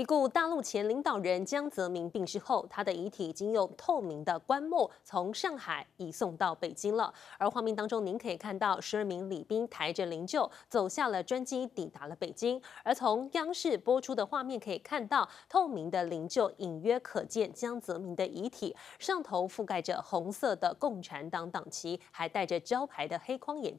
已故大陆前领导人江泽民病逝后，他的遗体已经用透明的棺木从上海移送到北京了。而画面当中，您可以看到十二名礼宾抬着灵柩走下了专机，抵达了北京。而从央视播出的画面可以看到，透明的灵柩隐约可见江泽民的遗体，上头覆盖着红色的共产党党旗，还戴着招牌的黑框眼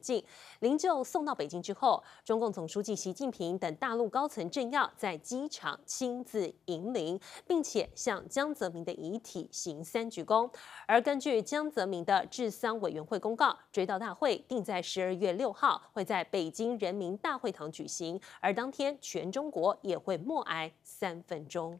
镜。灵柩送到北京之后，中共总书记习近平等大陆高层政要在机场。亲自迎灵，并且向江泽民的遗体行三鞠躬。而根据江泽民的治丧委员会公告，追悼大会定在十二月六号会在北京人民大会堂举行，而当天全中国也会默哀三分钟。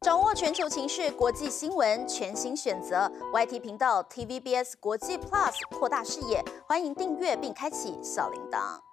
掌握全球情势、国际新闻，全新选择 YT 频道 TVBS 国际 Plus，扩大视野。欢迎订阅并开启小铃铛。